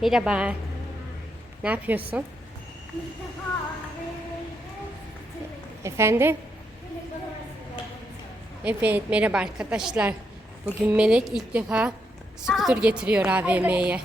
Merhaba. Ne yapıyorsun? Efendim? Evet, merhaba arkadaşlar. Bugün Melek ilk defa skuter getiriyor AVM'ye.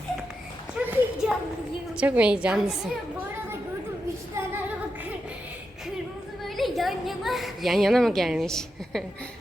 Çok heyecanlıyım. Çok mu heyecanlısın? Arkadaşlar bu arada gördüm 3 tane araba kır, kırmızı böyle yan yana. Yan yana mı gelmiş?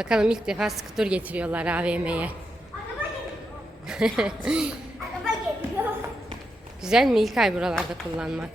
Bakalım ilk defa skuter getiriyorlar AVM'ye. Araba geliyor. Güzel mi ilk ay buralarda kullanmak?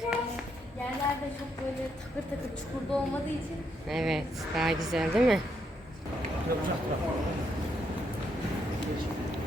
Yerlerde çok böyle takır takır çukurda olmadığı için Evet, daha güzel değil mi?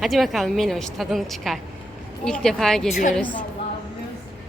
Hadi bakalım Menoş tadını çıkar. İlk defa geliyoruz.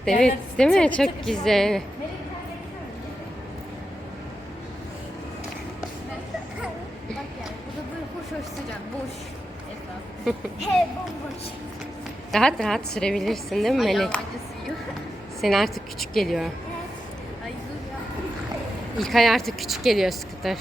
Evet, değil mi? Çok güzel. Rahat rahat sürebilirsin değil mi Melek? Sen artık küçük geliyor. Ay dur ya. İlk ay artık küçük geliyor arkadaşlar.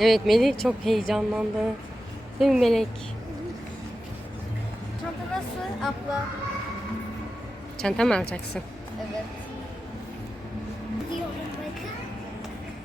Evet Melek çok heyecanlandı. Değil mi Melek? Çanta mı alacaksın? Evet. Diyorum bakın.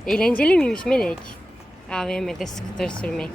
Eğlenceli miymiş Melek? AVM'de skuter sürmek.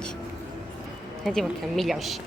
Hadi bakalım Miloş.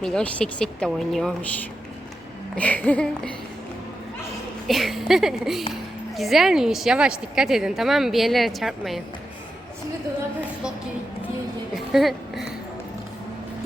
Miloş seksek de oynuyormuş. Güzel miymiş? Yavaş dikkat edin tamam mı? Bir yerlere çarpmayın. Şimdi diye diye.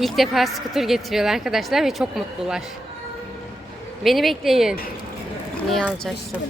İlk defa skuter getiriyorlar arkadaşlar ve çok mutlular. Beni bekleyin. Ne alacaksın?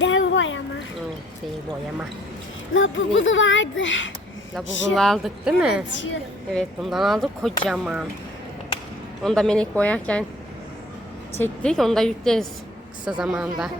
Dev boyama. Hı, değil boyama. Labubu da vardı. Lavabolu aldık değil mi? Açıyorum. Evet bundan aldık kocaman. Onu da melek boyarken çektik. Onu da yükleriz kısa zamanda.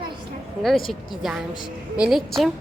Bunda da çok güzelmiş. Melek'cim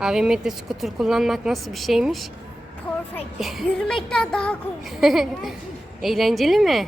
AVM'de skuter kullanmak nasıl bir şeymiş? Perfect. Yürümekten daha korkuyorum. Eğlenceli mi?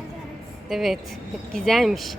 Evet, çok güzelmiş.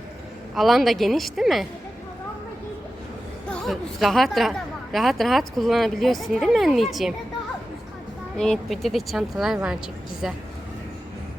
Alan da geniş değil mi? Rahat rahat, rahat rahat kullanabiliyorsun değil mi anneciğim? Evet, burada da çantalar var çok güzel.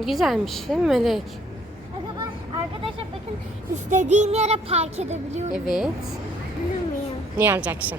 Güzelmiş değil mi Melek? Arkadaşlar, bakın istediğim yere park edebiliyorum. Evet. Ne alacaksın?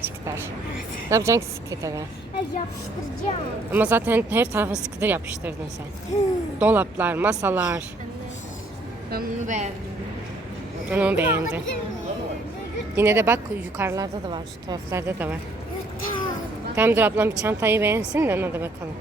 Skuter. Ne yapacaksın skutere? Ben yapıştıracağım. Ama zaten her tarafa skuter yapıştırdın sen. Dolaplar, masalar. Ben bunu beğendim. Onu beğendim. Yine de bak yukarılarda da var, şu taraflarda da var. Tamam dur ablam bir çantayı beğensin de ona da bakalım.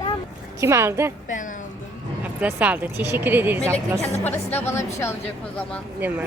Ben Kim aldı? Ben aldım. Ablası aldı. Teşekkür ederiz Melek de ablası. kendi parasıyla bana bir şey alacak o zaman. Demem.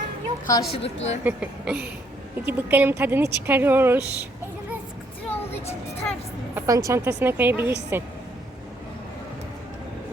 Karşılıklı. Hadi bakalım tadını çıkarıyoruz. elime skuter olduğu için tutar mısın? Ablanın çantasına koyabilirsin.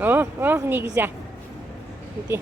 Oh oh ne güzel. Hadi.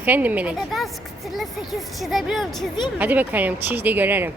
Efendim Melek. Hadi ben skuterla 8 çizebiliyorum. Çizeyim mi? Hadi bakalım çiz de görelim.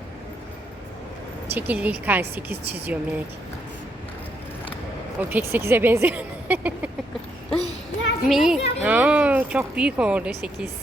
Çekil İlkay 8 çiziyor Melek. O pek 8'e benziyor. Melek. Aa, çok büyük oldu 8.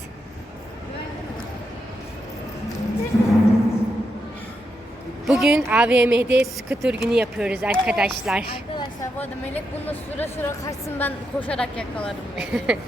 Bugün AVM'de scooter günü yapıyoruz arkadaşlar. Arkadaşlar bu arada Melek bununla süre süre kaçsın ben koşarak yakalarım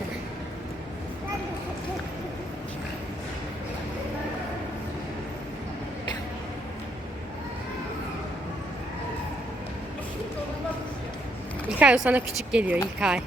İlkay o sana küçük geliyor İlkay.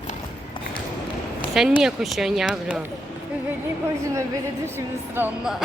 Sen niye koşuyorsun yavrum? Melek koşun öbeledim şimdi sıra onda.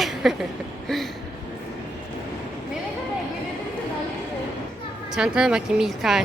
Melek oraya gelebilirsin Alice. Çantana bakayım İlkay.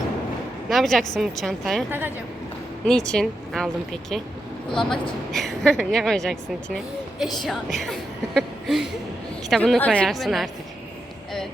Ne yapacaksın bu çantaya? Takacağım. Niçin aldın peki? Kullanmak için. ne koyacaksın içine? Eşya. Kitabını Çok koyarsın artık. Evet.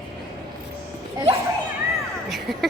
Evet.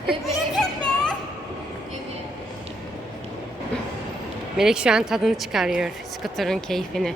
evet. Melek şu an tadını çıkarıyor skuterın keyfini.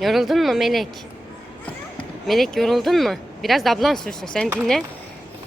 Yoruldun mu Melek? Melek yoruldun mu? Biraz da ablan sürsün sen dinle.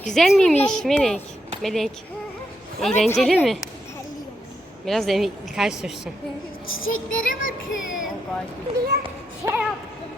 Güzel miymiş Melek? Melek. Eğlenceli mi? Biraz da İlkay sürsün. Çiçeklere bakın. Diye şey yaptım.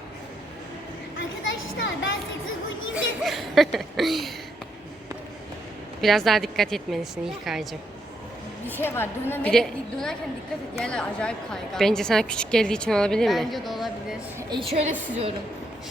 Arkadaşlar ben dedim. Biraz daha dikkat etmelisin İlkay'cığım. Bir şey var. Döneme, Bir de- dönerken dikkat et. Yerler acayip kaygan. Bence sana küçük geldiği için olabilir mi? Bence de olabilir. E şöyle sürüyorum.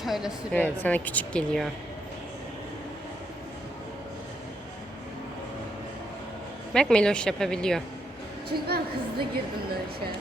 Şöyle sürüyorum. Evet sana küçük geliyor. Bak Meloş yapabiliyor. Çünkü ben hızlı girdim dönüşe.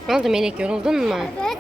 Ne oldu Melek yoruldun mu? Evet.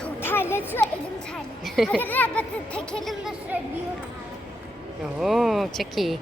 Çok terletiyor elim terletiyor. Arkadaşlar bakın tek elimle sürebiliyorum. Oo çok iyi.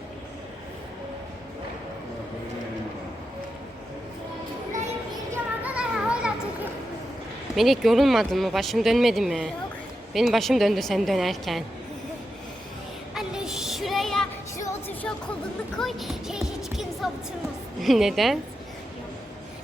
Melek yorulmadın mı? Başın dönmedi mi? Yok. Benim başım döndü sen dönerken. Anne şuraya, şuraya otur şöyle kolunu koy. Şey hiç kimse oturmasın. Neden?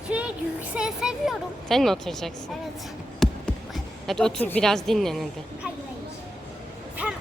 Şuraya yükseğe seviyorum. Sen mi oturacaksın? Evet. Hadi otur biraz dinlen hadi. Hayır hayır. Sen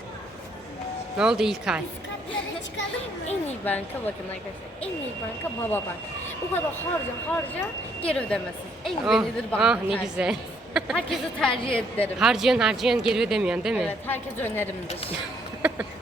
Ne oldu İlkay? katlara çıkalım mı? En iyi banka bakın arkadaşlar. En iyi banka baba bank. Bu kadar harca harca geri ödemesiz. En Ah, güvenilir banka. ah ne tercih. güzel. Herkese tercih ederim. Harcıyorsun harcıyorsun geri ödemiyorsun değil mi? Evet, herkes önerimdir.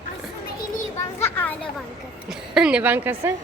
Aslında en iyi banka aile bankası. ne bankası?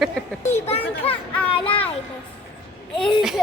Banka aile ailesi.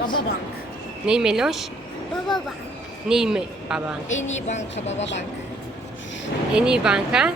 Baba bank. Ney Meloş? Baba bank. Ney mi baba? En iyi banka baba bank. En iyi banka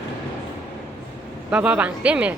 Baba Bank değil mi?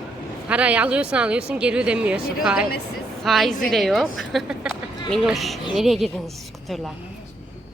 Parayı alıyorsun alıyorsun geri ödemiyorsun. Geri ödemesiz. Faizi de yok. Minnoş nereye girdiniz skuterla?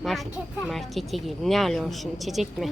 Mar- Markete. markete girdin. Ne alıyorsun? İçecek mi?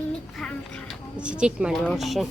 İçecek mi alıyorsun?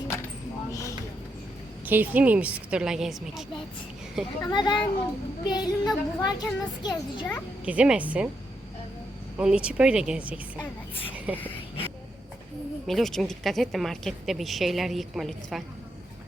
Keyifli miymiş skuterla gezmek? Evet. Ama ben bir elimde bu varken nasıl gezeceğim? Gezemezsin. Onu içip öyle gezeceksin. Evet. Meloş'cum dikkat et de markette bir şeyler yıkma lütfen.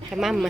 Tamam mı?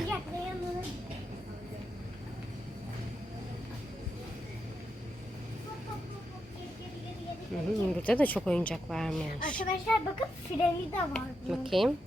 Hı, burada da çok oyuncak varmış. Arkadaşlar bakın freni de var. bunun. Bakayım.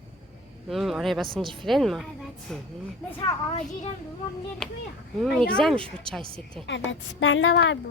Hı, oraya basınca fren mi? Evet. Hı hı. Mesela acilen durmam gerekiyor ya. Hı, ne güzelmiş bu çay seti. Evet, bende var bu.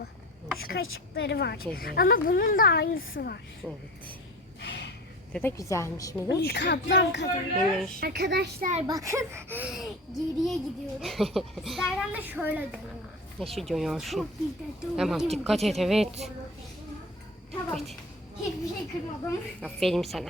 Şu kaşıkları var. Güzel. Ama bunun da aynısı var. Evet. Bu da güzelmiş ablam kazandı. Meloş. Arkadaşlar bakın geriye gidiyorum. Sizlerden de şöyle dönüyorum. Ne şu de döndüm. Tamam dikkat et evet. Tamam. Hiçbir şey kırmadım. Aferin sana.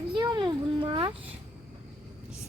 Biliyor mu bunlar?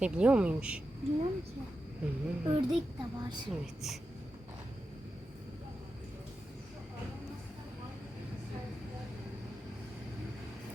Seviyor muymuş? Bilmiyorum ki. Hı hı. Ördek de var. Evet.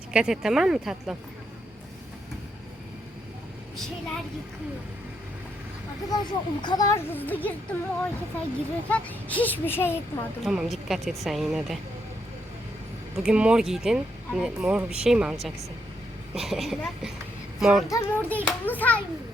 Dikkat et tamam mı tatlım? Bir şeyler yıkıyor. Arkadaşlar o kadar hızlı girdim o harekete girirken hiçbir şey yıkmadım. Tamam dikkat et sen yine de. Bugün mor giydin. Ne- Mor bir şey mi alacaksın? Mor. Tam mor değil onu saymıyoruz.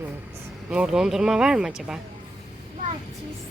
Evet. Mor dondurma var mı acaba? Var çiz.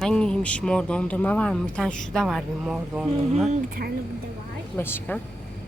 Hangiymiş mor dondurma var mı? Bir tane şurada var bir mor dondurma. Hı, Bir tane burada var. Başka?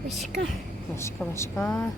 Başka Başka başka.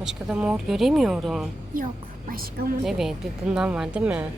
Başka da mor göremiyorum. yok. Başka mı? Evet bir bundan var değil mi?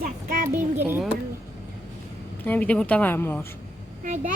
Bir dakika benim Tamam. Ha, bir de burada var mor. Nerede?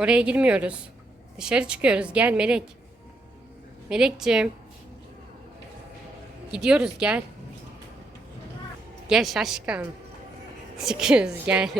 Oraya girmiyoruz. Dışarı çıkıyoruz. Gel Melek. Melekciğim. Gidiyoruz gel. Gel şaşkın. Çıkıyoruz gel.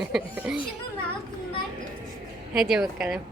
Hadi bakalım.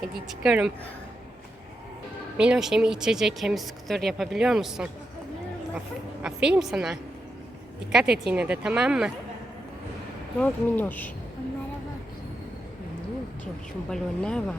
Hadi çıkıyorum. Miloş hem içecek hem skuter yapabiliyor musun? Af- aferin sana. Dikkat et yine de tamam mı? Ne oldu Miloş? Bakayım şu balonlar var.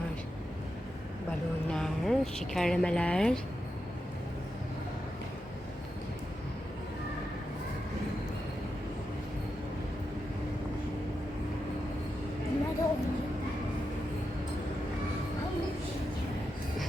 Balonlar, şekerlemeler.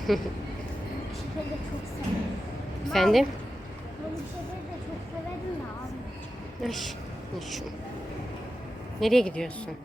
Efendim? Nereye gidiyorsun?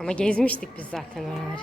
Ama gezmiştik biz zaten oraları.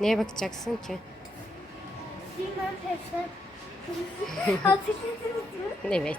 Neye bakacaksın ki? Bilmem tepsi. Hatırladınız mı? Evet.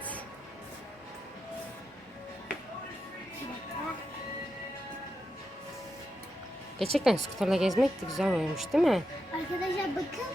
Gerçekten skuterla gezmek de güzel olmuş değil mi? Arkadaşlar bakın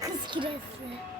kız kiresi.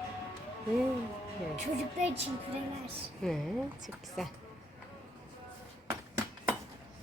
Evet. Çocuklar için küreler. Ne? Çok güzel.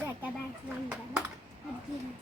Bir dakika ben şuradan gidelim. Hadi gelin.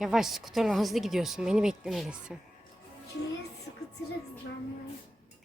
Yavaş skuterla hızlı gidiyorsun. Beni beklemelisin. Şimdi skuterı hızlanmayı.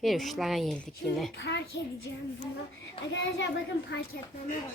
Bir uçlara geldik yine. Şimdi park edeceğim bunu. Arkadaşlar bakın park etmeme bak.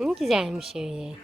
Ne güzelmiş öyle.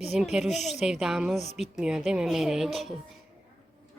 Bizim peruş sevdamız bitmiyor değil mi Melek?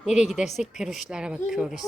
Nereye gidersek peruşlara bakıyoruz.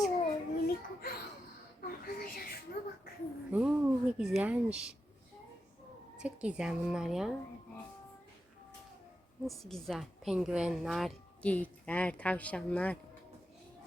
Arkadaşlar şuna bakın. Hmm, ne güzelmiş. Çok güzel bunlar ya. Nasıl güzel. Penguenler, geyikler, tavşanlar.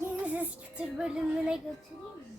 Yeni skuter bölümüne götüreyim mi?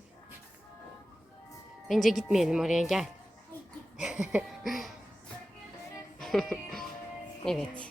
Bence gitmeyelim oraya gel. evet.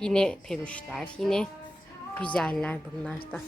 Yine peruşlar, yine güzeller bunlar da.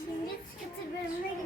Şimdi bölümüne.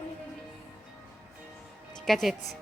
Dikkat et.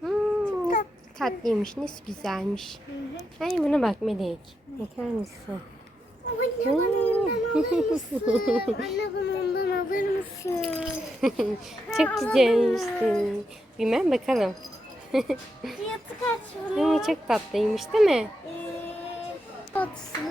Hmm, tatlıymış, nasıl güzelmiş. Ay buna bak Melek. Bakar mısın? Anne bana ondan alır mısın? Anne bana ondan alır mısın? Çok güzelmişsin. Bilmem bakalım. Fiyatı kaç bunun? Ay, çok tatlıymış değil mi? Ee, tatlı.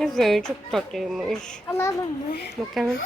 Evet çok tatlıymış. Alalım mı? Bakalım.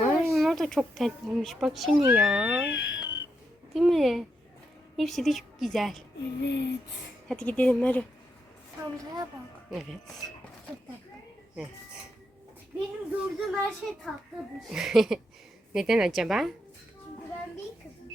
Ay bunlar da çok tatlıymış. Bak seni ya. Değil mi? Hepsi de çok güzel. Evet. Hadi gidelim hadi. Çantaya bak. Evet. Çok tatlı. Evet. Benim gördüğüm her şey tatlıdır. Neden acaba? Çünkü ben bir kızım.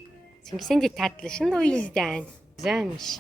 Çünkü sen de tatlısın da o yüzden. Güzelmiş.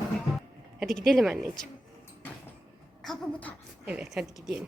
Hadi gidelim anneciğim. Kapı bu taraf. Evet hadi gidelim.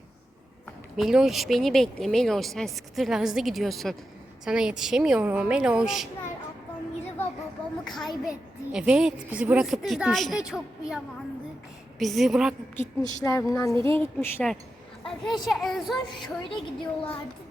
Meloş beni bekle Meloş. Sen skuterla hızlı gidiyorsun. Sana yetişemiyorum Meloş. Ablam biri ve babamı kaybetti. Evet bizi bırakıp gitmişler. Üsküdar'da çok uyandık. Bizi bırakıp gitmişler. Bunlar nereye gitmişler? Arkadaşlar en son şöyle gidiyorlardı.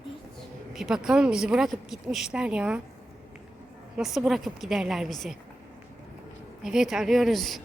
Bir bakalım bizi bırakıp gitmişler ya. Nasıl bırakıp giderler bizi? Evet arıyoruz.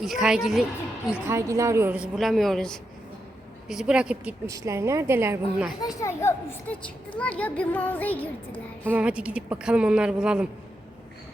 İlkaygil'i İlkaygil'i arıyoruz bulamıyoruz. Bizi bırakıp gitmişler. Neredeler bunlar? Arkadaşlar ya üste çıktılar ya bir mağazaya girdiler. Tamam hadi gidip bakalım onları bulalım.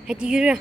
Hadi yürü. E.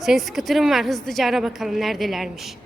Senin skuterın var. Hızlıca ara bakalım neredelermiş.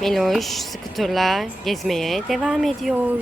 Meloş skuterla gezmeye devam ediyor.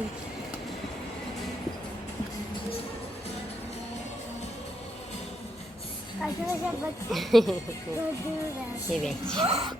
Evet.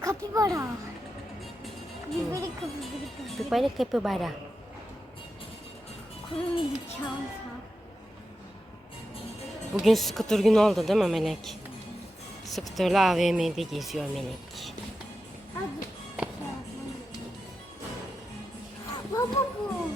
Kapibara. Biberi kapiberi kapiberi. Kupara kapibara. Kuru çanta. Bugün skuter günü oldu değil mi Melek? Skuterla AVM'de geziyor Melek. Baba bu.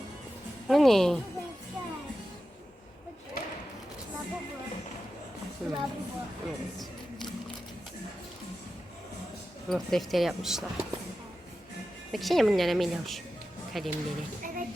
Hani? Evet. Not defteri yapmışlar. Baksana bunlara Meloş. Kalemleri. Evet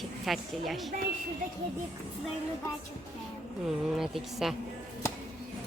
Çok tatlılar. ben şuradaki hediye kutularını daha çok beğendim. Hmm, hadi güzel.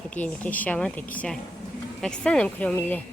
Hediyelik eşyalar da güzel. Baksana kromili.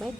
Bak.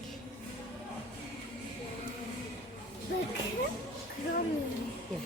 Bakın kromi.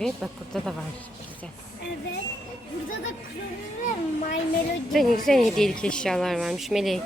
Evet bak burada da var. Güzel. Evet. Burada da kromi ve my melody. Güzel, güzel hediyelik eşyalar varmış Melek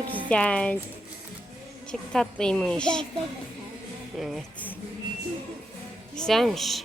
güzel. Çok tatlıymış. Evet. Güzelmiş.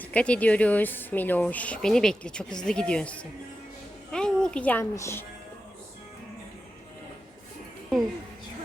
Dikkat ediyoruz Miloş. Beni bekle çok hızlı gidiyorsun. Ay ne güzelmiş.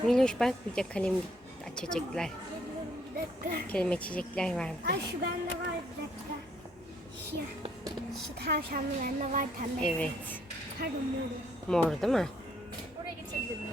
Miloş bak burada kalem açacaklar. Bir. Kalem açacaklar var burada. Ay şu bende var bir dakika. Şu, şu tavşanlı bende var pembe. Evet. Pardon mor. Mor değil mi? Oraya geçebilir miyim?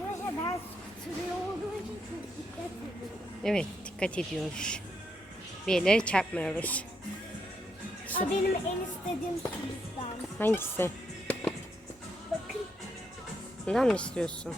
Arkadaşlar ben sürüyor olduğum için çok dikkat ediyorum. Evet dikkat ediyoruz. Bir yerlere çarpmıyoruz. O benim en istediğim sürüden. Hangisi? Bakın Bundan mı istiyorsun?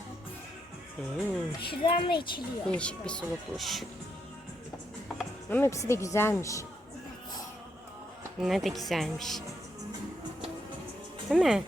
Hmm, şuradan da içiliyor. değişik bir sulukmuş. Ama hepsi de güzelmiş. Bunlar da güzelmiş. Değil mi?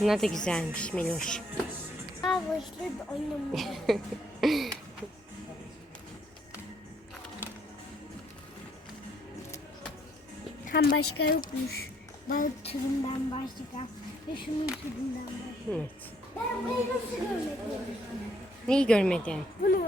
Bunlar da güzelmiş Meloş. Aa başladı oynamaya. Hem başka yokmuş. Balık türünden başka. Ve şunun türünden başka. Evet. Ben burayı nasıl görmedim? Neyi görmedin? Bunu.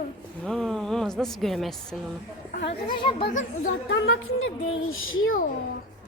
Aa, olmaz nasıl göremezsin onu? Arkadaşlar bakın uzaktan bakınca değişiyor.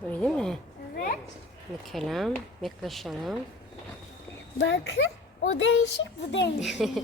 Öyle mi? Evet. Bakalım, yaklaşalım. Bakın o değişik bu değişik.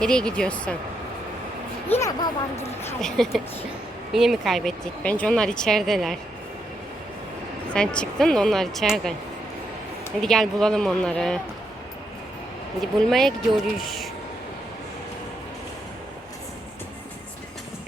Nereye gidiyorsun? Yine babam gibi kaybettik. Yine mi kaybettik? Bence onlar içerideler. Sen çıktın da onlar içeride. Hadi gel bulalım onları. Hadi bulmaya gidiyoruz.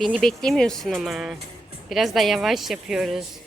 Beni beklemiyorsun ama. Biraz da yavaş yapıyoruz.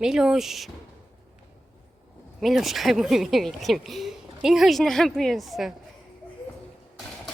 Meloş. Meloş kaybolmayı bekleyeyim. Meloş ne yapıyorsun?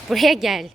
Buraya gel.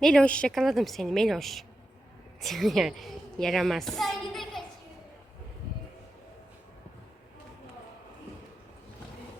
Meloş yakaladım seni Meloş. Yaramaz.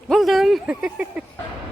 Buldum.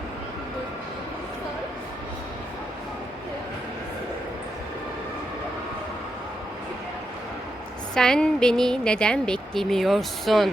Sen beni neden beklemiyorsun?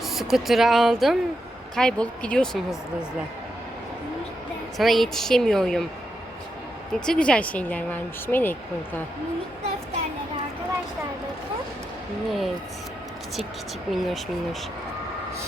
Skuter'ı aldın, kaybolup gidiyorsun hızlı hızlı. Sana yetişemiyorum. Ne güzel şeyler varmış Melek burada. Minik defterler arkadaşlar bakın. Evet. Küçük küçük minnoş minnoş.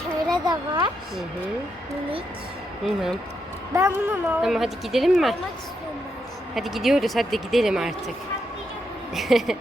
Şöyle de var. Hı hı. Minik. Hı hı. Ben bunu ne Tamam hadi gidelim mi? Hadi gidiyoruz hadi gidelim artık.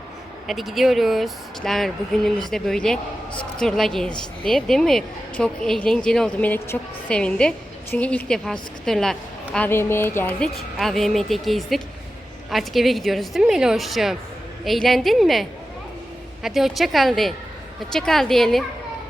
Hadi gidiyoruz. İşler bugünümüzde böyle skuterla geçti değil mi? Çok eğlenceli oldu. Melek çok sevindi. Çünkü ilk defa skuterla AVM'ye geldik. AVM'de gezdik. Artık eve gidiyoruz değil mi Meloş'cum? Eğlendin mi? Hadi hoşça kal de. Hoşça kal diyelim.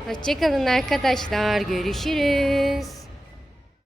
Hoşça kalın arkadaşlar. Görüşürüz.